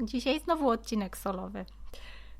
Dzisiaj znowu odcinek solowy.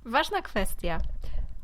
Ważna kwestia.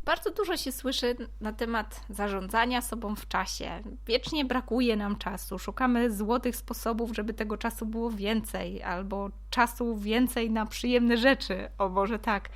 Bardzo dużo się słyszy na temat zarządzania sobą w czasie. Wiecznie brakuje nam czasu. Szukamy złotych sposobów, żeby tego czasu było więcej, albo czasu więcej na przyjemne rzeczy. O Boże, tak.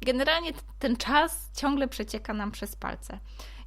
Generalnie ten czas ciągle przecieka nam przez palce.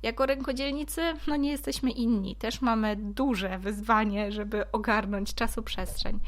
Jako rękodzielnicy, no nie jesteśmy inni. Też mamy duże wyzwanie, żeby ogarnąć czasoprzestrzeń.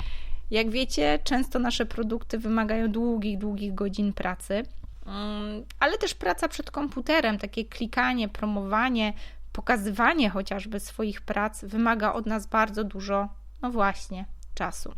Jak wiecie, często nasze produkty wymagają długich, długich godzin pracy, mm, ale też praca przed komputerem, takie klikanie, promowanie, pokazywanie chociażby swoich prac wymaga od nas bardzo dużo, no właśnie, czasu.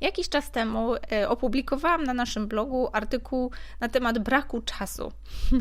Jakiś czas temu e, opublikowałam na naszym blogu artykuł na temat braku czasu.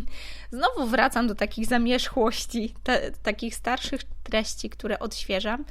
Znowu wracam do takich zamierzchłości, te, takich starszych treści, które odświeżam,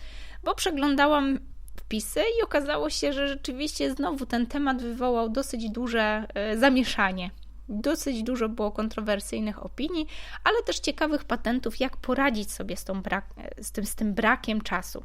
bo przeglądałam wpisy i okazało się, że rzeczywiście znowu ten temat wywołał dosyć duże e, zamieszanie. Dosyć dużo było kontrowersyjnych opinii, ale też ciekawych patentów, jak poradzić sobie z, brak, z, tym, z tym brakiem czasu.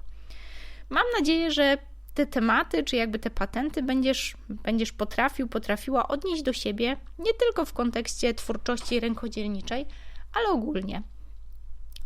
Mam nadzieję, że te tematy, czy jakby te patenty będziesz, będziesz potrafił, potrafiła odnieść do siebie, nie tylko w kontekście twórczości rękodzielniczej, ale ogólnie.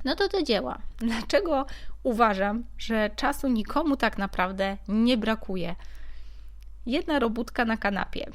No to do dzieła. Dlaczego uważam, że czasu nikomu tak naprawdę nie brakuje? Jedna robótka na kanapie,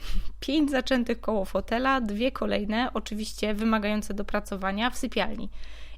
pięć zaczętych koło fotela, dwie kolejne, oczywiście wymagające dopracowania w sypialni.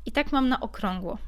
I tak mam na okrągło.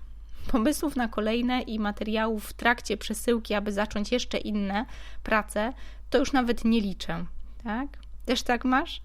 Pomysłów na kolejne i materiałów w trakcie przesyłki, aby zacząć jeszcze inne prace, to już nawet nie liczę. Tak? Też tak masz?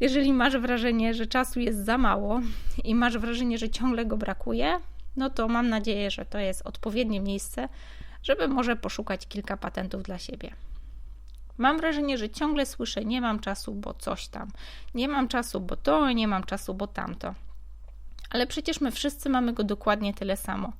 Jeżeli masz wrażenie, że czasu jest za mało i masz wrażenie, że ciągle go brakuje, no to mam nadzieję, że to jest odpowiednie miejsce, żeby może poszukać kilka patentów dla siebie. Mam wrażenie, że ciągle słyszę: Nie mam czasu, bo coś tam, nie mam czasu, bo to, nie mam czasu, bo tamto. Ale przecież my wszyscy mamy go dokładnie tyle samo.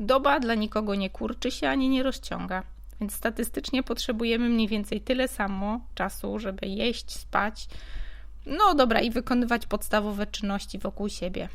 Doba dla nikogo nie kurczy się ani nie rozciąga, więc statystycznie potrzebujemy mniej więcej tyle samo czasu, żeby jeść, spać, no dobra, i wykonywać podstawowe czynności wokół siebie.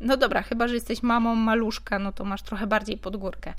No dobra, chyba że jesteś mamą maluszka, no to masz trochę bardziej pod górkę.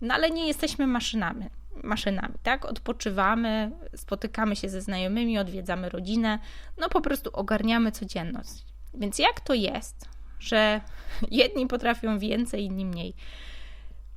No ale nie jesteśmy maszynami, maszynami, tak? Odpoczywamy, spotykamy się ze znajomymi, odwiedzamy rodzinę, no po prostu ogarniamy codzienność. Więc jak to jest, że jedni potrafią więcej, inni mniej?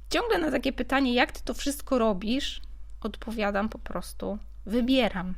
Ciągle na takie pytanie, jak ty to wszystko robisz, odpowiadam po prostu: wybieram.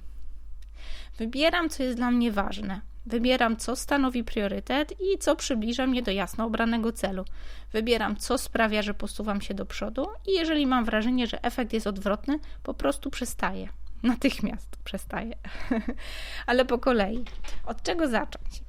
Wybieram, co jest dla mnie ważne. Wybieram, co stanowi priorytet i co przybliża mnie do jasno obranego celu. Wybieram, co sprawia, że posuwam się do przodu, i jeżeli mam wrażenie, że efekt jest odwrotny, po prostu przestaję. Natychmiast przestaję. Ale po kolei. Od czego zacząć?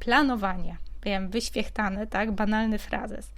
Planowanie. Wiem, wyświechtany, tak? Banalny frazes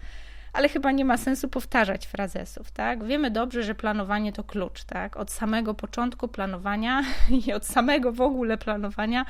ale chyba nie ma sensu powtarzać frazesów, tak? Wiemy dobrze, że planowanie to klucz, tak? Od samego początku planowania i od samego w ogóle planowania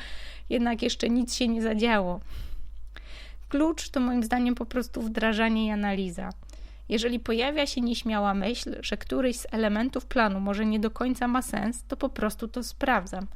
jednak jeszcze nic się nie zadziało. Klucz to moim zdaniem po prostu wdrażanie i analiza. Jeżeli pojawia się nieśmiała myśl, że któryś z elementów planu może nie do końca ma sens, to po prostu to sprawdzam.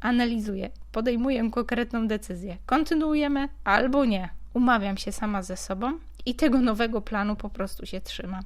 Analizuję, podejmuję konkretną decyzję. Kontynuujemy albo nie. Umawiam się sama ze sobą i tego nowego planu po prostu się trzymam.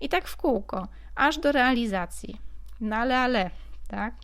I tak w kółko, aż do realizacji. No ale, ale, tak?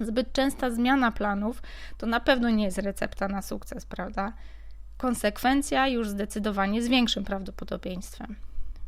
Zbyt częsta zmiana planów to na pewno nie jest recepta na sukces, prawda? Konsekwencja już zdecydowanie z większym prawdopodobieństwem.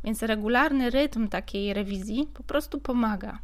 Więc regularny rytm takiej rewizji po prostu pomaga.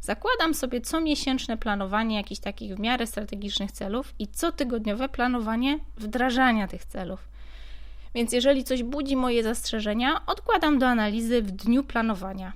Zakładam sobie comiesięczne planowanie jakichś takich w miarę strategicznych celów i cotygodniowe planowanie wdrażania tych celów. Więc jeżeli coś budzi moje zastrzeżenia, odkładam do analizy w dniu planowania.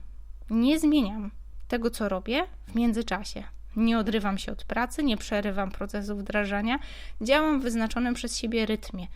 Nie zmieniam tego, co robię w międzyczasie. Nie odrywam się od pracy, nie przerywam procesu wdrażania, działam w wyznaczonym przez siebie rytmie.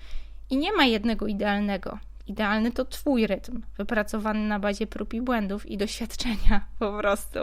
I nie ma jednego idealnego. Idealny to Twój rytm, wypracowany na bazie prób i błędów i doświadczenia po prostu,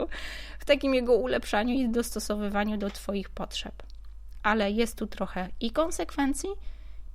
w takim jego ulepszaniu i dostosowywaniu do Twoich potrzeb. Ale jest tu trochę i konsekwencji,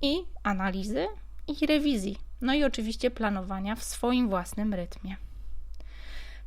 i analizy, i rewizji, no i oczywiście planowania w swoim własnym rytmie.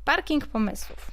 Parking pomysłów.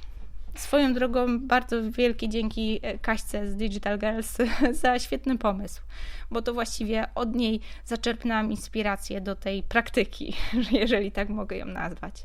Swoją drogą bardzo wielkie dzięki e, Kaśce z Digital Girls za świetny pomysł, bo to właściwie od niej zaczerpnęłam inspirację do tej praktyki, jeżeli tak mogę ją nazwać.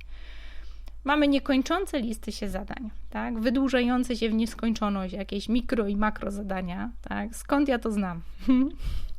Mamy niekończące listy się zadań, tak? wydłużające się w nieskończoność, jakieś mikro i makro zadania. Tak? Skąd ja to znam?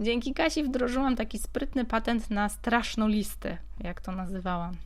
Dzięki Kasi wdrożyłam taki sprytny patent na straszną listę, jak to nazywałam.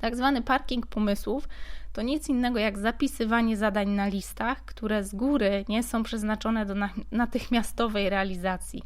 Tak zwany parking pomysłów to nic innego jak zapisywanie zadań na listach, które z góry nie są przeznaczone do natychmiastowej realizacji.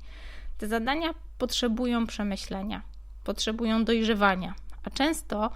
Te zadania potrzebują przemyślenia, potrzebują dojrzewania, a często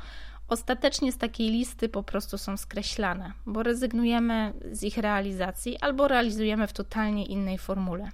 ostatecznie z takiej listy po prostu są skreślane, bo rezygnujemy z ich realizacji albo realizujemy w totalnie innej formule.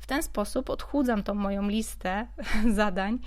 W ten sposób odchudzam tą moją listę zadań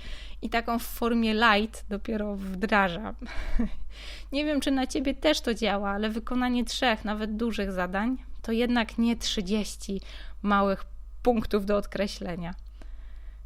i taką w formie light dopiero wdrażam. Nie wiem, czy na ciebie też to działa, ale wykonanie trzech, nawet dużych zadań to jednak nie 30 małych punktów do odkreślenia.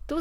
Tu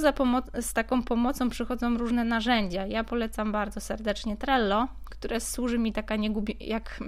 z taką pomocą przychodzą różne narzędzia. Ja polecam bardzo serdecznie Trello, które służy mi taka niegubi- jak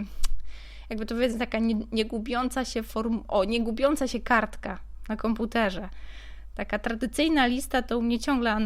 jakby to powiedzieć, taka niegubiąca się form- o, niegubiąca się kartka na komputerze. Taka tradycyjna lista to u mnie ciągle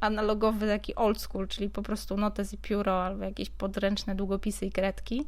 analogowy taki old school, czyli po prostu notes i pióro, albo jakieś podręczne długopisy i kredki.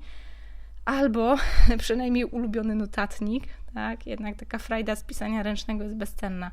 Albo przynajmniej ulubiony notatnik, tak? Jednak taka frajda z pisania ręcznego jest bezcenna.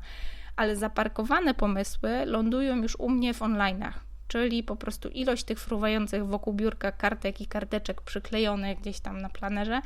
Ale zaparkowane pomysły lądują już u mnie w online'ach, czyli po prostu ilość tych fruwających wokół biurka kartek i karteczek przyklejonych gdzieś tam na planerze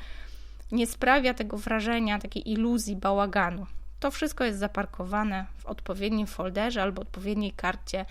nie sprawia tego wrażenia, takiej iluzji bałaganu. To wszystko jest zaparkowane w odpowiednim folderze albo odpowiedniej karcie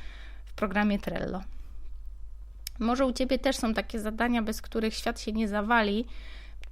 w programie Trello. Może u Ciebie też są takie zadania, bez których świat się nie zawali.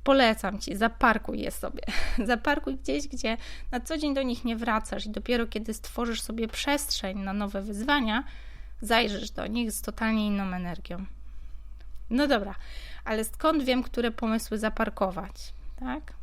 Polecam Ci, zaparkuj je sobie. Zaparkuj gdzieś, gdzie na co dzień do nich nie wracasz i dopiero kiedy stworzysz sobie przestrzeń na nowe wyzwania, zajrzysz do nich z totalnie inną energią. No dobra, ale skąd wiem, które pomysły zaparkować? Tak?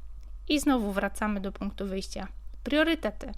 I znowu wracamy do punktu wyjścia priorytety.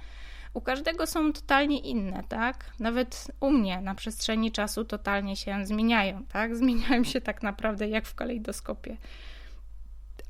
U każdego są totalnie inne, tak? Nawet u mnie na przestrzeni czasu totalnie się zmieniają, tak? Zmieniają się tak naprawdę jak w kalejdoskopie.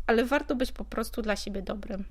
Ale warto być po prostu dla siebie dobrym.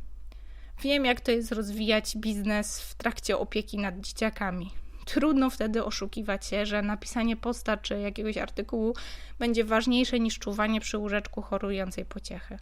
Wiem, jak to jest rozwijać biznes w trakcie opieki nad dzieciakami. Trudno wtedy oszukiwać się, że napisanie posta czy jakiegoś artykułu będzie ważniejsze niż czuwanie przy łóżeczku chorującej pociechy.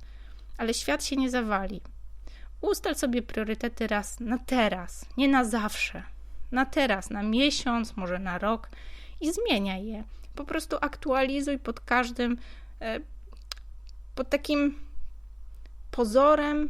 Ale świat się nie zawali. Ustal sobie priorytety raz na teraz, nie na zawsze. Na teraz, na miesiąc, może na rok i zmieniaj je. Po prostu aktualizuj pod każdym, e, pod takim pozorem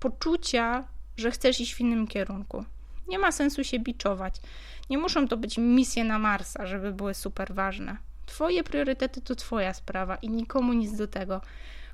poczucia, że chcesz iść w innym kierunku. Nie ma sensu się biczować. Nie muszą to być misje na Marsa, żeby były super ważne. Twoje priorytety to Twoja sprawa i nikomu nic do tego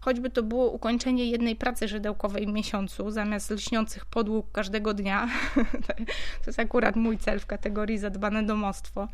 choćby to było ukończenie jednej pracy żydełkowej w miesiącu, zamiast lśniących podłóg każdego dnia. to jest akurat mój cel w kategorii zadbane domostwo.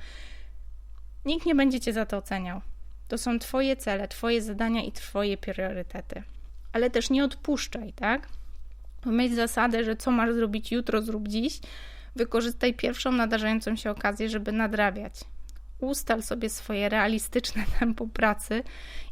Nikt nie będzie cię za to oceniał. To są Twoje cele, Twoje zadania i Twoje priorytety. Ale też nie odpuszczaj, tak? Mieć zasadę, że co masz zrobić jutro, zrób dziś. Wykorzystaj pierwszą nadarzającą się okazję, żeby nadrabiać ustal sobie swoje realistyczne tempo pracy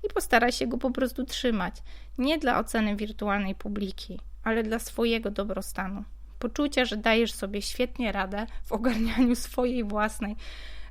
i postaraj się go po prostu trzymać. Nie dla oceny wirtualnej publiki, ale dla swojego dobrostanu. Poczucia, że dajesz sobie świetnie radę w ogarnianiu swojej własnej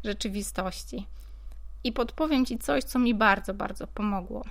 rzeczywistości. I podpowiem Ci coś, co mi bardzo, bardzo pomogło.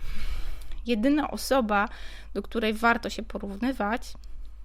Jedyna osoba, do której warto się porównywać,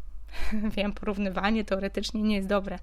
wiem, porównywanie teoretycznie nie jest dobre,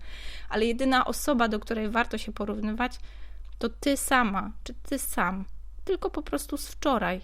ale jedyna osoba, do której warto się porównywać, to ty sama, czy ty sam, tylko po prostu z wczoraj.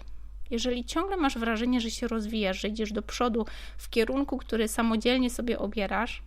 Jeżeli ciągle masz wrażenie, że się rozwijasz, że idziesz do przodu w kierunku, który samodzielnie sobie obierasz,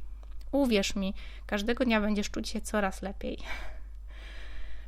uwierz mi, każdego dnia będziesz czuć się coraz lepiej.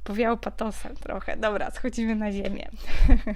Powiało patosem trochę. Dobra, schodzimy na ziemię.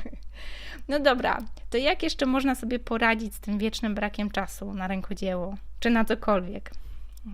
no dobra, to jak jeszcze można sobie poradzić z tym wiecznym brakiem czasu na rękodzieło, czy na cokolwiek?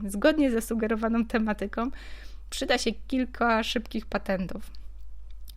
Zgodnie ze sugerowaną tematyką, przyda się kilka szybkich patentów.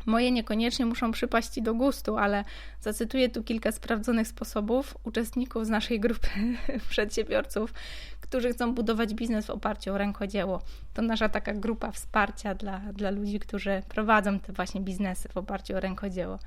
Moje niekoniecznie muszą przypaść Ci do gustu, ale zacytuję tu kilka sprawdzonych sposobów uczestników z naszej grupy przedsiębiorców, którzy chcą budować biznes w oparciu o rękodzieło. To nasza taka grupa wsparcia dla, dla ludzi, którzy prowadzą te właśnie biznesy w oparciu o rękodzieło.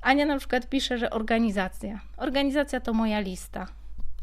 Ania na przykład pisze, że organizacja. Organizacja to moja lista.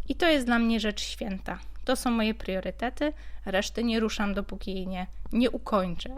I to jest dla mnie rzecz święta. To są moje priorytety, reszty nie ruszam, dopóki jej nie, nie ukończę.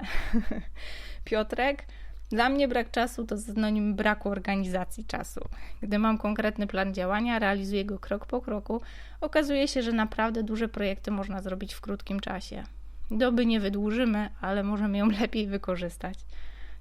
Piotrek, Dla mnie brak czasu to synonim braku organizacji czasu. Gdy mam konkretny plan działania, realizuję go krok po kroku, okazuje się, że naprawdę duże projekty można zrobić w krótkim czasie. Doby nie wydłużymy, ale możemy ją lepiej wykorzystać.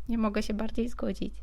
Nie mogę się bardziej zgodzić.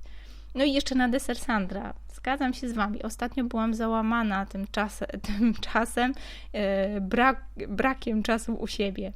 No i jeszcze na deser Sandra. Zgadzam się z Wami. Ostatnio byłam załamana tym, czas, tym czasem, e, brak, brakiem czasu u siebie.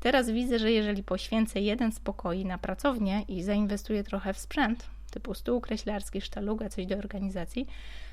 Teraz widzę, że jeżeli poświęcę jeden spokoi na pracownię i zainwestuję trochę w sprzęt, typu stół kreślarski, sztaluga, coś do organizacji,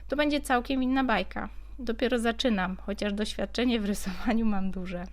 to będzie całkiem inna bajka. Dopiero zaczynam, chociaż doświadczenie w rysowaniu mam duże.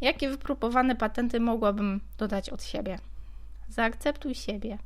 Jakie wypróbowane patenty mogłabym dodać od siebie? Zaakceptuj siebie.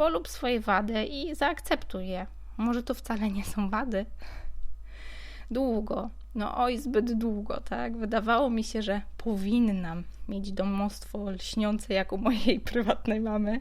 Polub swoje wady i zaakceptuj je. Może to wcale nie są wady. Długo, no oj, zbyt długo, tak? Wydawało mi się, że powinnam mieć domostwo lśniące jak u mojej prywatnej mamy.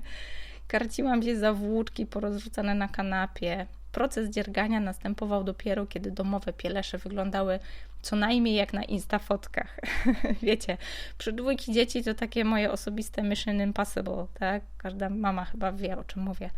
Karciłam się za włóczki porozrzucane na kanapie. Proces dziergania następował dopiero, kiedy domowe pielesze wyglądały co najmniej jak na instafotkach. Wiecie, przy dwójki dzieci to takie moje osobiste mission impossible, tak? Każda mama chyba wie, o czym mówię.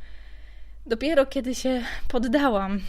Dopiero kiedy się poddałam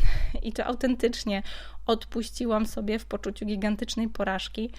i to autentycznie odpuściłam sobie w poczuciu gigantycznej porażki,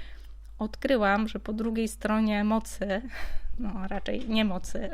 odkryłam, że po drugiej stronie mocy, no raczej nie mocy,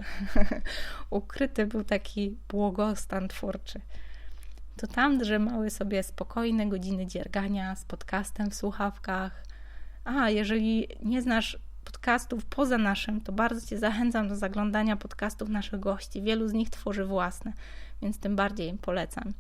ukryty był taki błogostan twórczy. To tam drzemały sobie spokojne godziny dziergania z podcastem w słuchawkach. A jeżeli nie znasz podcastów poza naszym, to bardzo Cię zachęcam do zaglądania podcastów naszych gości. Wielu z nich tworzy własne więc tym bardziej im polecam.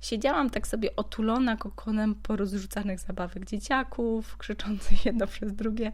Siedziałam tak sobie otulona kokonem porozrzucanych zabawek dzieciaków, krzyczących jedno przez drugie,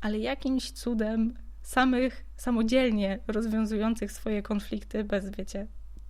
ale jakimś cudem samych samodzielnie rozwiązujących swoje konflikty bez, wiecie,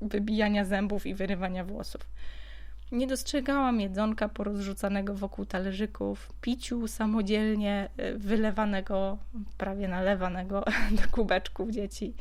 wybijania zębów i wyrywania włosów. Nie dostrzegałam jedzonka porozrzucanego wokół talerzyków, piciu samodzielnie e, wylewanego, prawie nalewanego do kubeczków dzieci.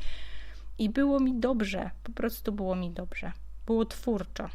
I było mi dobrze, po prostu było mi dobrze. Było twórczo.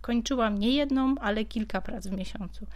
Kończyłam nie jedną, ale kilka prac w miesiącu.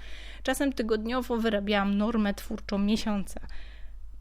Czasem tygodniowo wyrabiałam normę twórczą miesiąca,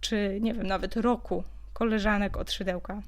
czy nie wiem, nawet roku koleżanek od szydełka.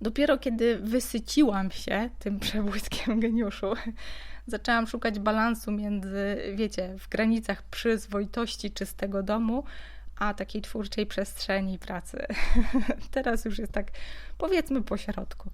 Dopiero kiedy wysyciłam się tym przebłyskiem geniuszu, zaczęłam szukać balansu między, wiecie, w granicach przyzwoitości czystego domu, a takiej twórczej przestrzeni pracy. Teraz już jest tak, powiedzmy, po środku.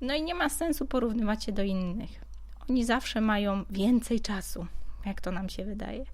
No i nie ma sensu porównywać się do innych. Oni zawsze mają więcej czasu, jak to nam się wydaje.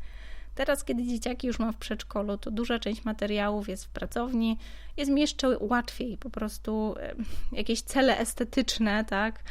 Teraz, kiedy dzieciaki już mam w przedszkolu, to duża część materiałów jest w pracowni, jest mi jeszcze łatwiej, po prostu jakieś cele estetyczne, tak?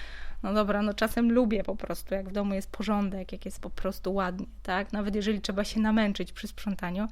No dobra, no czasem lubię po prostu, jak w domu jest porządek, jak jest po prostu ładnie, tak? Nawet jeżeli trzeba się namęczyć przy sprzątaniu,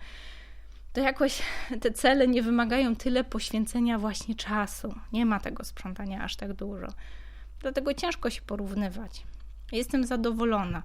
to jakoś te cele nie wymagają tyle poświęcenia właśnie czasu. Nie ma tego sprzątania aż tak dużo. Dlatego ciężko się porównywać. Jestem zadowolona.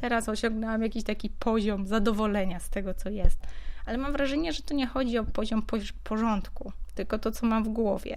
Teraz osiągnęłam jakiś taki poziom zadowolenia z tego, co jest. Ale mam wrażenie, że to nie chodzi o poziom porządku, tylko to, co mam w głowie.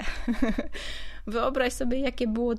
Wyobraź sobie, jakie było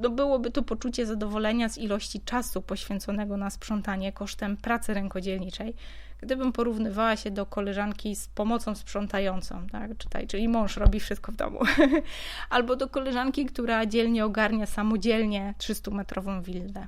no byłoby to poczucie zadowolenia z ilości czasu poświęconego na sprzątanie kosztem pracy rękodzielniczej, gdybym porównywała się do koleżanki z pomocą sprzątającą, tak? Czytaj, czyli mąż robi wszystko w domu, albo do koleżanki, która dzielnie ogarnia samodzielnie 300-metrową willę.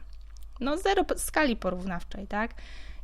No, zero skali porównawczej, tak?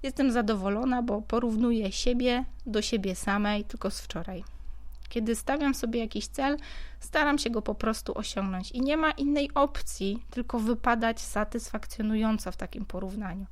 Jestem zadowolona, bo porównuję siebie do siebie samej tylko z wczoraj. Kiedy stawiam sobie jakiś cel, staram się go po prostu osiągnąć i nie ma innej opcji, tylko wypadać satysfakcjonująco w takim porównaniu.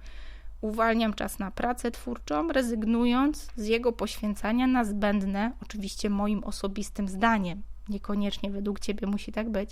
Uwalniam czas na pracę twórczą, rezygnując z jego poświęcania na zbędne, oczywiście moim osobistym zdaniem, niekoniecznie według ciebie musi tak być,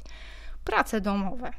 prace domowe.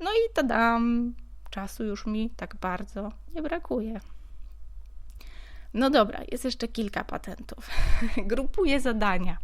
No i tadam, czasu już mi tak bardzo nie brakuje. No dobra, jest jeszcze kilka patentów. Grupuję zadania.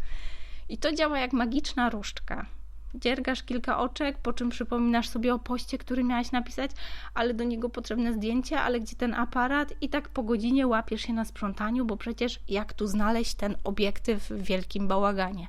I to działa jak magiczna różdżka. Dziergasz kilka oczek, po czym przypominasz sobie o poście, który miałaś napisać, ale do niego potrzebne zdjęcie, ale gdzie ten aparat i tak po godzinie łapiesz się na sprzątaniu, bo przecież jak tu znaleźć ten obiektyw w wielkim bałaganie.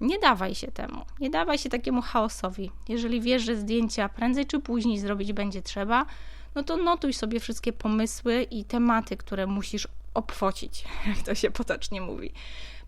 Nie dawaj się temu, nie dawaj się takiemu chaosowi. Jeżeli wiesz, że zdjęcia prędzej czy później zrobić będzie trzeba, no to notuj sobie wszystkie pomysły i tematy, które musisz obfocić, jak to się potocznie mówi.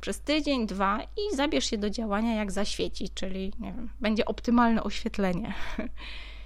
przez tydzień, dwa i zabierz się do działania jak zaświeci, czyli nie wiem, będzie optymalne oświetlenie.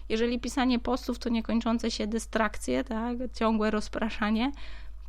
Jeżeli pisanie postów to niekończące się dystrakcje, tak, ciągłe rozpraszanie,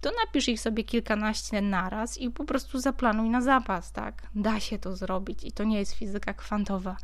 to napisz ich sobie kilkanaście naraz i po prostu zaplanuj na zapas, tak? Da się to zrobić i to nie jest fizyka kwantowa.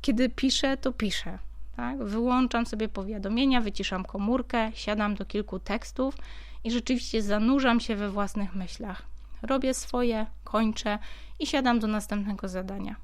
Kiedy piszę, to piszę. Tak? Wyłączam sobie powiadomienia, wyciszam komórkę, siadam do kilku tekstów i rzeczywiście zanurzam się we własnych myślach. Robię swoje, kończę i siadam do następnego zadania.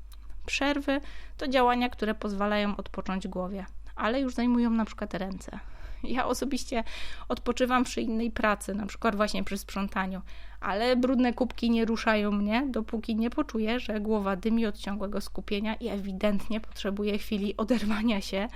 Przerwy to działania, które pozwalają odpocząć głowie, ale już zajmują na przykład ręce. Ja osobiście odpoczywam przy innej pracy, na przykład właśnie przy sprzątaniu, ale brudne kubki nie ruszają mnie, dopóki nie poczuję, że głowa dymi od ciągłego skupienia i ewidentnie potrzebuję chwili oderwania się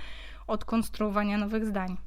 od konstruowania nowych zdań.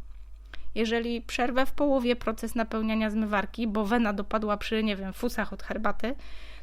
Jeżeli przerwę w połowie proces napełniania zmywarki, bo wena dopadła przy, nie wiem, fusach od herbaty,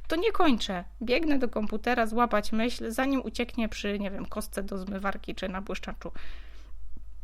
to nie kończę. Biegnę do komputera złapać myśl, zanim ucieknie przy, nie wiem, kostce do zmywarki czy na błyszczaczu.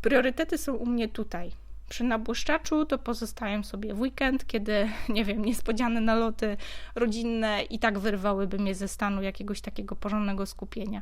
Priorytety są u mnie tutaj. Przy nabłyszczaczu to pozostają sobie w weekend, kiedy, nie wiem, niespodziane naloty rodzinne i tak wyrwałyby mnie ze stanu jakiegoś takiego porządnego skupienia.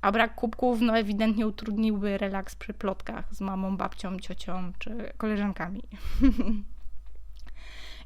A brak kubków, no ewidentnie utrudniłby relaks przy plotkach z mamą, babcią, ciocią czy koleżankami.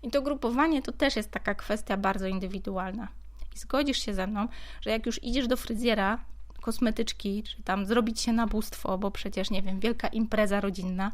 I to grupowanie to też jest taka kwestia bardzo indywidualna. I zgodzisz się ze mną, że jak już idziesz do fryzjera, kosmetyczki, czy tam zrobić się nabóstwo, bo przecież, nie wiem, wielka impreza rodzinna,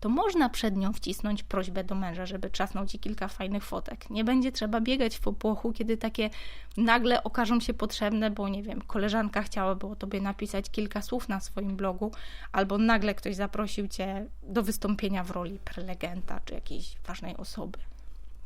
to można przed nią wcisnąć prośbę do męża, żeby czasnął ci kilka fajnych fotek. Nie będzie trzeba biegać w popłochu, kiedy takie nagle okażą się potrzebne, bo nie wiem, koleżanka chciałaby o tobie napisać kilka słów na swoim blogu, albo nagle ktoś zaprosił cię do wystąpienia w roli prelegenta czy jakiejś ważnej osoby.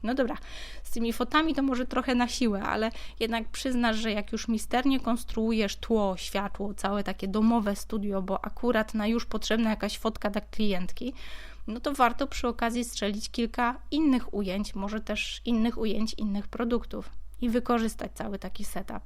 No dobra, z tymi fotami to może trochę na siłę, ale jednak przyznasz, że jak już misternie konstruujesz tło, światło, całe takie domowe studio, bo akurat na już potrzebna jakaś fotka dla klientki, no to warto przy okazji strzelić kilka innych ujęć, może też innych ujęć innych produktów i wykorzystać cały taki setup.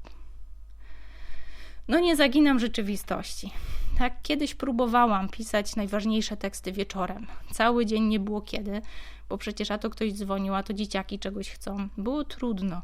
No nie zaginam rzeczywistości. Tak, kiedyś próbowałam pisać najważniejsze teksty wieczorem. Cały dzień nie było kiedy, bo przecież a to ktoś dzwonił, a to dzieciaki czegoś chcą. Było trudno,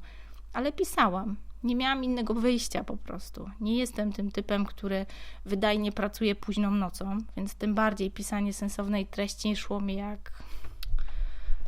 ale pisałam. Nie miałam innego wyjścia po prostu. Nie jestem tym typem, który wydajnie pracuje późną nocą, więc tym bardziej pisanie sensownej treści szło mi jak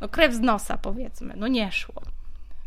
no, krew z nosa, powiedzmy. No nie szło.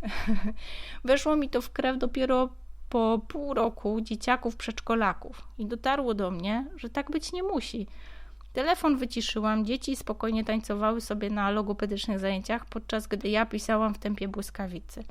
Weszło mi to w krew dopiero po pół roku dzieciaków przedszkolaków i dotarło do mnie, że tak być nie musi. Telefon wyciszyłam, dzieci spokojnie tańcowały sobie na logopedycznych zajęciach, podczas gdy ja pisałam w tempie błyskawicy.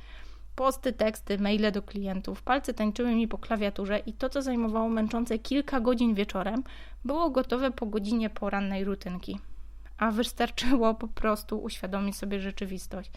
Posty, teksty, maile do klientów, palce tańczyły mi po klawiaturze i to, co zajmowało męczące kilka godzin wieczorem, było gotowe po godzinie porannej rutynki. A wystarczyło po prostu uświadomić sobie rzeczywistość.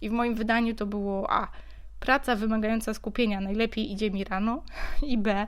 I w moim wydaniu to było A. Praca wymagająca skupienia najlepiej idzie mi rano i B.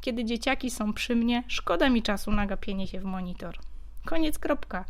Kiedy dzieciaki są przy mnie, szkoda mi czasu na gapienie się w monitor. Koniec, kropka.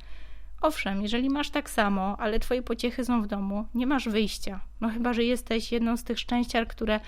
Owszem, jeżeli masz tak samo, ale twoje pociechy są w domu, nie masz wyjścia. No chyba, że jesteś jedną z tych szczęściar, które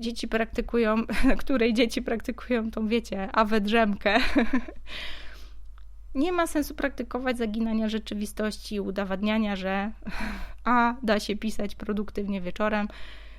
dzieci praktykują, której dzieci praktykują tą, wiecie, awę drzemkę. nie ma sensu praktykować zaginania rzeczywistości i udowadniania, że A da się pisać produktywnie wieczorem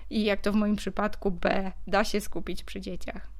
i jak to w moim przypadku B da się skupić przy dzieciach.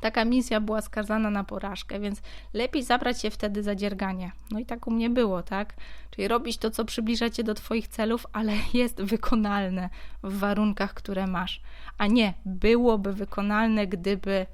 Taka misja była skazana na porażkę, więc lepiej zabrać się wtedy za dzierganie. No i tak u mnie było, tak? Czyli robić to, co przybliża cię do Twoich celów, ale jest wykonalne w warunkach, które masz. A nie, byłoby wykonalne, gdyby.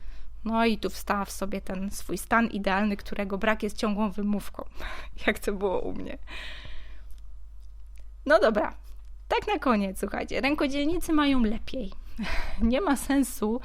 No i tu wstaw sobie ten swój stan idealny, którego brak jest ciągłą wymówką, jak to było u mnie. No dobra, tak na koniec, słuchajcie, rękodzielnicy mają lepiej. Nie ma sensu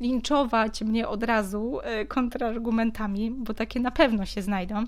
linczować mnie od razu e, kontrargumentami, bo takie na pewno się znajdą.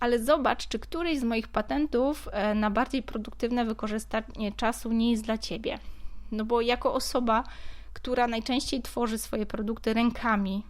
Ale zobacz, czy któryś z moich patentów e, na bardziej produktywne wykorzystanie czasu nie jest dla ciebie. No bo jako osoba, która najczęściej tworzy swoje produkty rękami,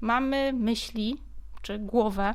mamy myśli czy głowę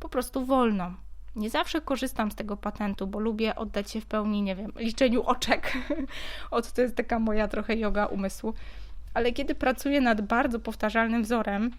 po prostu wolną. Nie zawsze korzystam z tego patentu, bo lubię oddać się w pełni, nie wiem, liczeniu oczek. Od to jest taka moja trochę yoga umysłu ale kiedy pracuję nad bardzo powtarzalnym wzorem,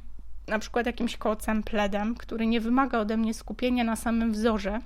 na przykład jakimś kocem, pledem, który nie wymaga ode mnie skupienia na samym wzorze,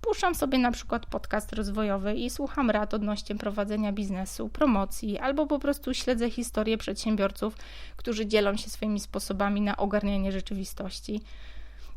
puszczam sobie na przykład podcast rozwojowy i słucham rad odnośnie prowadzenia biznesu, promocji, albo po prostu śledzę historię przedsiębiorców, którzy dzielą się swoimi sposobami na ogarnianie rzeczywistości.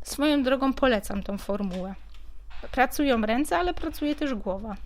Swoją drogą polecam tą formułę. Pracują ręce, ale pracuje też głowa.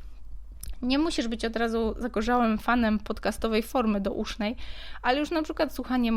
Nie musisz być od razu zagorzałym fanem podcastowej formy dousznej, ale już na przykład słuchanie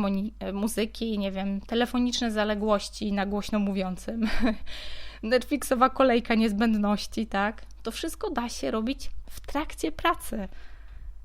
muzyki, nie wiem, telefoniczne zaległości na głośno mówiącym, Netflixowa kolejka niezbędności, tak? To wszystko da się robić w trakcie pracy.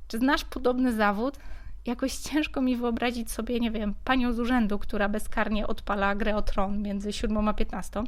Czy znasz podobny zawód? Jakoś ciężko mi wyobrazić sobie, nie wiem, panią z urzędu, która bezkarnie odpala grę o tron między 7 a 15,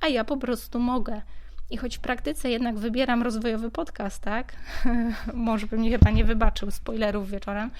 a ja po prostu mogę. I choć w praktyce jednak wybieram rozwojowy podcast, tak? Może bym mi chyba nie wybaczył spoilerów wieczorem.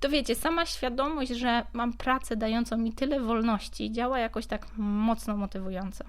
To wiecie, sama świadomość, że mam pracę dającą mi tyle wolności, działa jakoś tak mocno motywująco.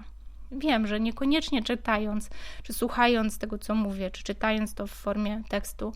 Wiem, że niekoniecznie czytając, czy słuchając tego, co mówię, czy czytając to w formie tekstu,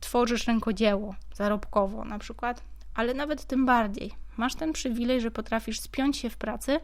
tworzysz rękodzieło zarobkowo na przykład, ale nawet tym bardziej. Masz ten przywilej, że potrafisz spiąć się w pracy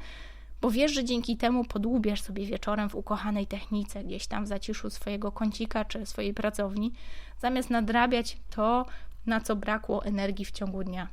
bo wiesz, że dzięki temu podłubiesz sobie wieczorem w ukochanej technice, gdzieś tam w zaciszu swojego kącika czy swojej pracowni, zamiast nadrabiać to, na co brakło energii w ciągu dnia.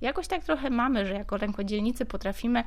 Jakoś tak trochę mamy, że jako rękodzielnicy potrafimy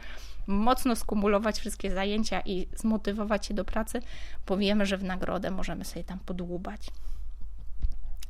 mocno skumulować wszystkie zajęcia i zmotywować się do pracy, bo wiemy, że w nagrodę możemy sobie tam podłubać.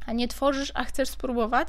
A nie tworzysz, a chcesz spróbować?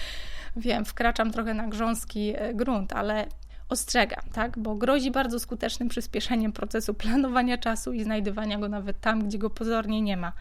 Wiem, wkraczam trochę na grząski e, grunt, ale ostrzegam, tak? bo grozi bardzo skutecznym przyspieszeniem procesu planowania czasu i znajdywania go nawet tam, gdzie go pozornie nie ma.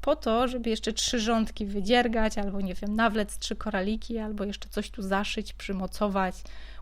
Po to, żeby jeszcze trzy rządki wydziergać, albo nie wiem, nawlec trzy koraliki, albo jeszcze coś tu zaszyć, przymocować,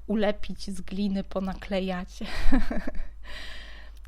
ulepić z gliny, ponaklejać.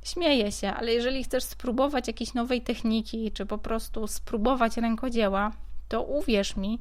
Śmieję się, ale jeżeli chcesz spróbować jakiejś nowej techniki, czy po prostu spróbować rękodzieła, to uwierz mi,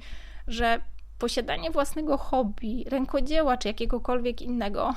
że posiadanie własnego hobby, rękodzieła czy jakiegokolwiek innego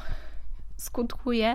skutkuje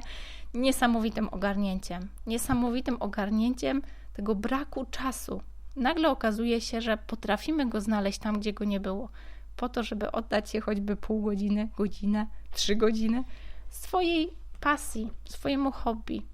niesamowitym ogarnięciem. Niesamowitym ogarnięciem tego braku czasu. Nagle okazuje się, że potrafimy go znaleźć tam, gdzie go nie było, po to, żeby oddać się choćby pół godziny, godzinę, trzy godziny swojej pasji, swojemu hobby.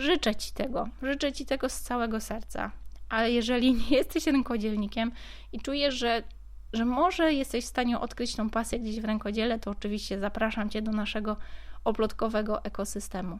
Życzę Ci tego, życzę Ci tego z całego serca. Ale jeżeli nie jesteś rękodzielnikiem i czujesz, że że może jesteś w stanie odkryć tą pasję gdzieś w rękodziele, to oczywiście zapraszam Cię do naszego oplotkowego ekosystemu.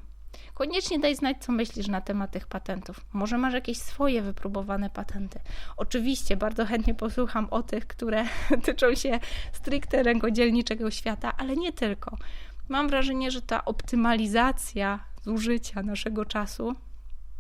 Koniecznie daj znać, co myślisz na temat tych patentów. Może masz jakieś swoje wypróbowane patenty. Oczywiście bardzo chętnie posłucham o tych, które tyczą się stricte rękodzielniczego świata, ale nie tylko. Mam wrażenie, że ta optymalizacja zużycia naszego czasu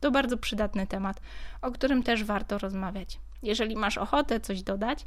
to bardzo przydatny temat, o którym też warto rozmawiać. Jeżeli masz ochotę coś dodać,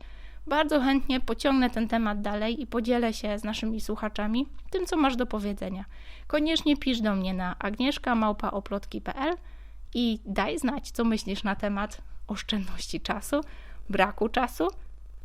bardzo chętnie pociągnę ten temat dalej i podzielę się z naszymi słuchaczami tym, co masz do powiedzenia. Koniecznie pisz do mnie na agnieszka.małpaoplotki.pl i daj znać, co myślisz na temat oszczędności czasu, braku czasu,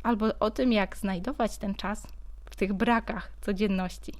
albo o tym, jak znajdować ten czas w tych brakach codzienności.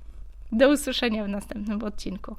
Do usłyszenia w następnym odcinku.